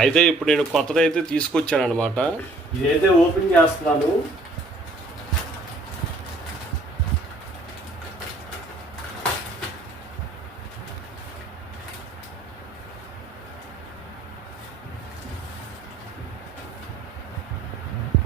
అయితే ఇప్పుడు నేను కొత్తది అయితే తీసుకొచ్చాను అనమాట ఇదైతే ఓపెన్ చేస్తున్నాను.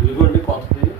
ఇదిగోండి కొత్తది.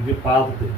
ఇది పాతది.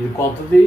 ఇది కొత్తది.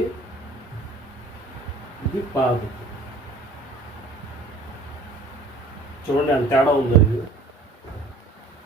ఇది పాతది. చూడండి అంత తేడా ఉంది ఇది.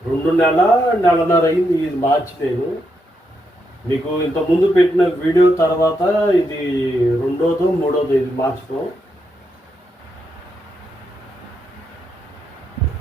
రెండు నెల నెలన్నర అయింది ఇది మార్చి నేను. మీకు ఇంతకుముందు ముందు పెట్టిన వీడియో తర్వాత ఇది రెండోదో మూడోదో ఇది మార్చడం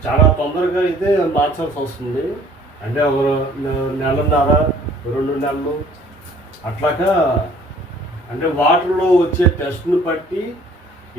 చాలా తొందరగా అయితే మార్చాల్సి వస్తుంది. అంటే ఒక నెలన్నర రెండు నెలలు అట్లాగా అంటే వాటర్లో వచ్చే టెస్ట్ని బట్టి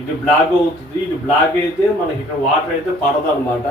ఇది బ్లాక్ అవుతుంది ఇది బ్లాక్ అయితే మనకి ఇక్కడ వాటర్ అయితే పడదు అనమాట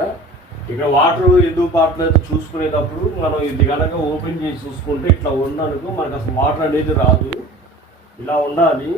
ఇక్కడ వాటర్ ఎందుకు పడలేదు చూసుకునేటప్పుడు మనం ఇది కనుక ఓపెన్ చేసి చూసుకుంటే ఇట్లా ఉన్నానుకో మనకు అసలు వాటర్ అనేది రాదు. ఇలా ఉండాలి.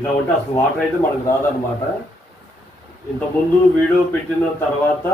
ఇలా ఉంటే అసలు వాటర్ అయితే మనకు రాదనమాట ఇంతకుముందు వీడియో పెట్టిన తర్వాత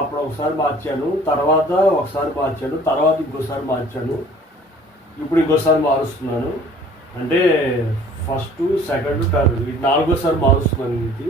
అప్పుడు ఒకసారి మార్చాను తర్వాత ఒకసారి మార్చాను తర్వాత ఇంకోసారి మార్చాను. ఇప్పుడు ఇంకోసారి మారుస్తున్నాను. అంటే ఫస్ట్ సెకండ్ థర్డ్. ఇది నాలుగోసారి మారుస్తున్నాను ఇది.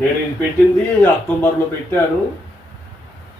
నేను ఇది పెట్టింది అక్టోబర్లో పెట్టాను.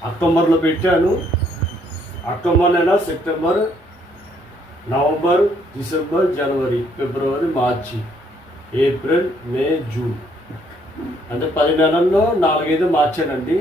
అక్టోబర్లో పెట్టాను. అక్టోబర్ నెల సెప్టెంబర్ నవంబర్ డిసెంబర్ జనవరి ఫిబ్రవరి మార్చి ఏప్రిల్ మే జూన్. అంటే పది నెలల్లో నాలుగైదు మార్చానండి.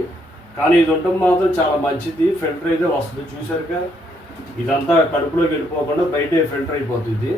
కానీ ఇది ఉండటం మాత్రం చాలా మంచిది. ఫిల్టర్ అయితే వస్తుంది చూసారుగా ఇదంతా కడుపులోకి వెళ్ళిపోకుండా బయటే ఫిల్టర్ అయిపోతుంది.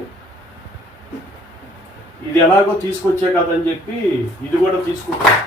ఇది ఎలాగో తీసుకొచ్చే కదని చెప్పి ఇది కూడా తీసుకొచ్చాను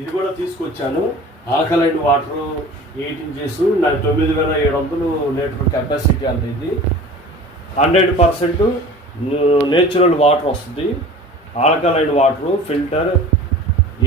ఇది కూడా తీసుకొచ్చాను. ఆల్కలైన్ వాటర్ ఎయిట్ ఇంచెస్ నాకు తొమ్మిది వేల ఏడు వందలు లీటర్ కెపాసిటీ అంత ఇది. హండ్రెడ్ పర్సెంట్ నేచురల్ వాటర్ వస్తుంది. Alkaline water filter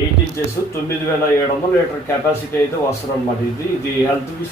eight inches తొమ్మిది వేల ఏడు వందల లీటర్ కెపాసిటీ అయితే వస్తుంది అనమాట ఇది ఇది హెల్త్కి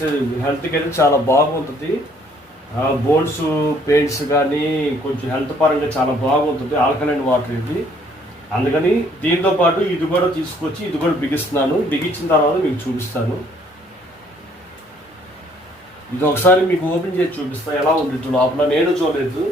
హెల్త్కి అయితే చాలా బాగుంటుంది. బోన్స్ పెయింట్స్ కానీ కొంచెం హెల్త్ పరంగా చాలా బాగుంటుంది ఆల్కలైన్ వాటర్ ఇది. అందుకని దీంతో పాటు ఇది కూడా తీసుకొచ్చి ఇది కూడా బిగిస్తున్నాను. బిగించిన తర్వాత మీకు చూపిస్తాను. ఇది ఒకసారి మీకు ఓపెన్ చేసి చూపిస్తా ఎలా ఉంది? లోపల నేను చూడలేదు.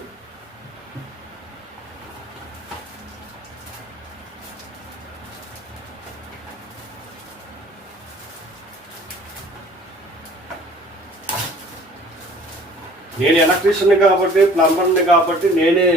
నేను ఎలక్ట్రీషియన్ కాబట్టి ప్లంబర్ని కాబట్టి నేనే